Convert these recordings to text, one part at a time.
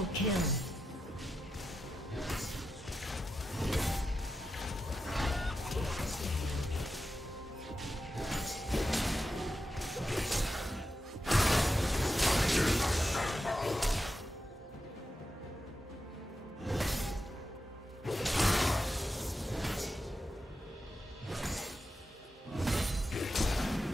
Double kill.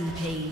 Rampage.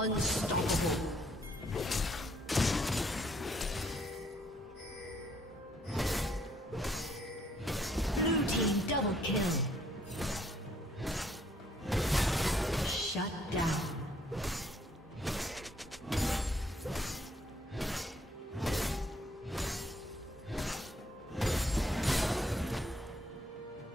Unstoppable.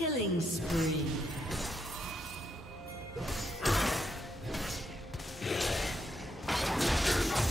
Killing spree.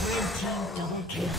Red team double kill.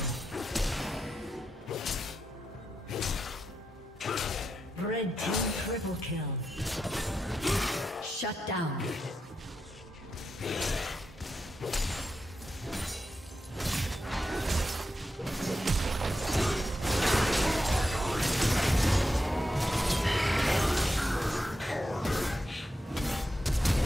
Red team triple kill. Shut down.